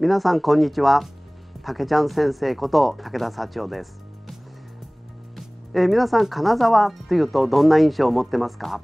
皆さんこんにちは。竹ちゃん先生こと武田幸男です、えー、皆さん金沢というとどんな印象を持ってますか、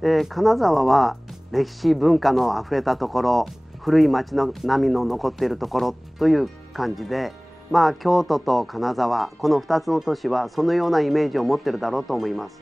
えー、金沢は歴史文化のあふれたところ古い町の並みの残っているところという感じでまあ京都と金沢この2つの都市はそのようなイメージを持ってるだろうと思います。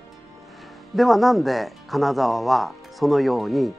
ではなんで金沢はそのように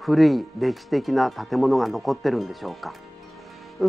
古い歴史的な建物が残ってるんでしょうか？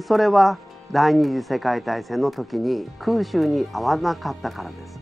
それは第二次世界大戦の時に空襲に合わなかったからです。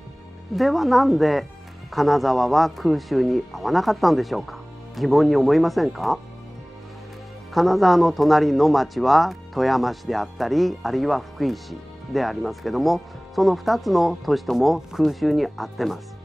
ではなんで金沢は空襲に合わなかったんでしょうか？疑問に思いませんか？金沢の隣の町は富山市であったりあるいは福井市でありますけどもその2つの都市とも空襲に遭ってます。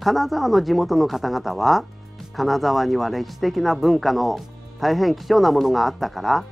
金沢の地元の方々は金沢には歴史的な文化の大変貴重なものがあったから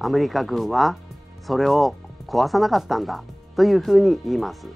アメリカ軍はそれを壊さなかったんだというふうに言います。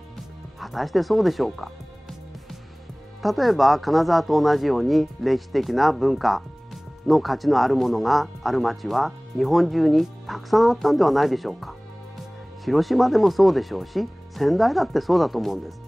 果たしてそうでしょうか？例えば金沢と同じように歴史的な文化の価値のあるものがある町は日本中にたくさんあったんではないでしょうか？広島でもそうでしょうし仙台だってそうだと思うんです。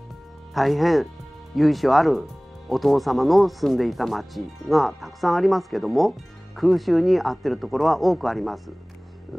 大変由緒あるお殿様の住んでいた町がたくさんありますけども空襲に合ってるところは多くあります。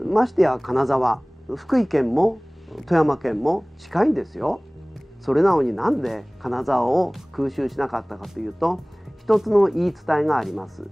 ましてや金沢福井県も富山県も近いんですよ。それなのになんで金沢を空襲しなかったかというと一つの言い伝えがあります。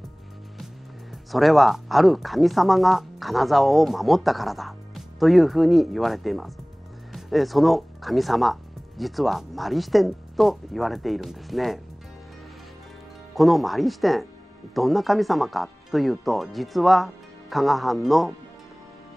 それはある神様が金沢を守ったからだというふうに言われています。その神様実はマリシテンと言われているんですね。このマリシテンどんな神様かというと実は加賀藩の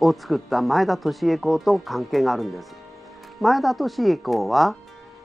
を作った前田利家公と関係があるんです。前田利家公は、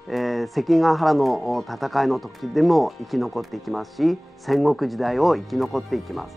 えー、関ヶ原の戦いの時でも生き残っていきますし戦国時代を生き残っていきます。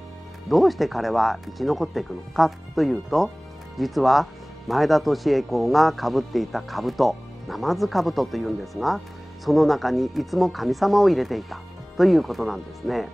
どうして彼は生き残っていくのかというと実は前田利家公がかぶっていた兜ナマズ兜というんですがその中にいつも神様を入れていたということなんですね。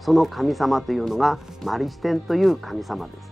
その神様というのがマリシテンという神様です。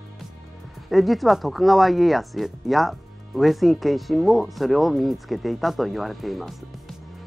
実は徳川家康や上杉謙信もそれを身につけていたと言われています。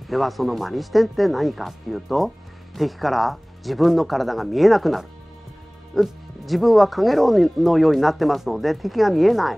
ではそのマリシテンって何かっていうと敵から自分の体が見えなくなる。自分は陽炎のようになってますので敵が見えない。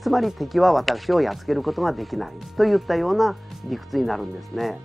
つまり敵は私をやっつけることができない。といったような理屈になるんですね。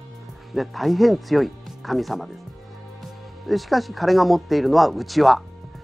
で大変強い神様です。しかし彼が持っているのはうちわ。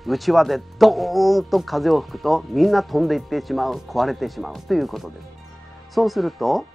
うちわでドーンと風を吹くとみんな飛んでいってしまう壊れてしまうということです。そうすると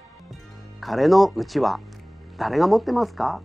彼のうちわ誰が持ってますか？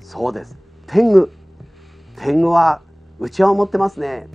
そうです。天狗。天狗はうちわを持ってますね。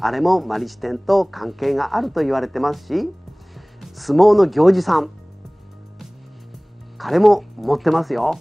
あれもマリシテンと関係があると言われてますし相撲の行司さん。彼も持ってますよ。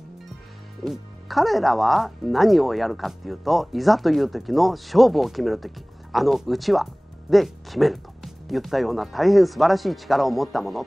彼らは何をやるかっていうといざという時の勝負を決める時。あのうちわで決めるといったような大変素晴らしい力を持ったもの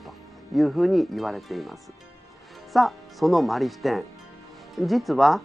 というふうに言われています。さあそのマリシテン。実は、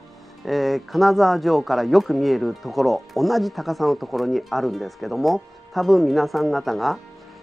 えー、金沢城からよく見えるところ同じ高さのところにあるんですけども多分皆さん方が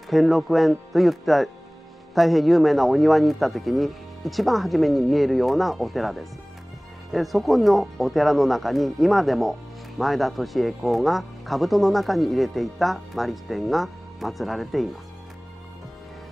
兼六園といった大変有名なお庭に行った時に一番初めに見えるようなお寺です。そこのお寺の中に今でも前田利家公が兜の中に入れていたマリシテンが祀られていま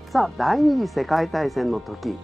す。さあ第二次世界大戦の時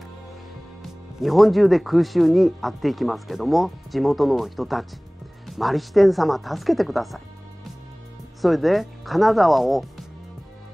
日本中で空襲に遭っていきますけども地元の人たちマリシテン様助けてください。それで金沢を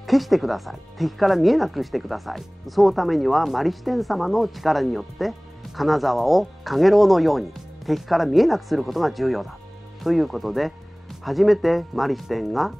消してください。敵から見えなくしてください。そのためにはマリシテン様の力によって金沢を陽炎のように敵から見えなくすることが重要だ。ということで初めてマリシテンが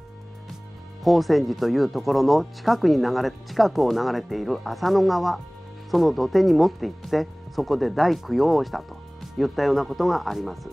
宝泉寺というところの近くに流れ近くを流れている浅野川その土手に持って行ってそこで大供養をしたといったようなことがあります。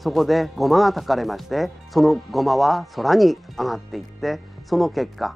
そこでごまが炊かれましてそのごまは空に上がっていってその結果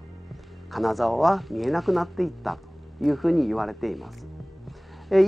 金沢は見えなくなっていったというふうに言われています。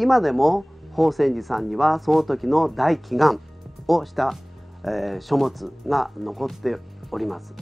今でも宝泉寺さんにはその時の大祈願をした、え、書物が残っております。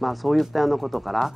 まあ、そういったようなことから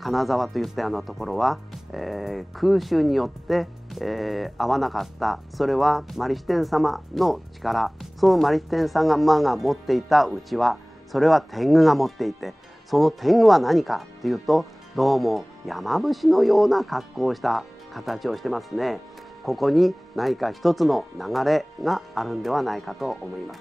金沢といったようなところは、えー、空襲によって、えー、合わなかったそれはマリシテン様の力そのマリシテン様が持っていたうちはそれは天狗が持っていてその天狗は何かというとどうも山伏のような格好をした形をしてますね。ここに何か一つの流れがあるんではないかと思います。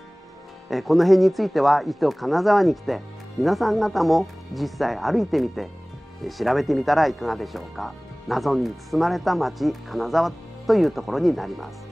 えこの辺については一度金沢に来て皆さん方も実際歩いてみて調べてみたらいかがでしょうか。謎に包まれた町金沢というところになります、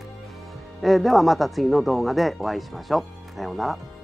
えではまた次の動画でお会いしましょう。さようなら。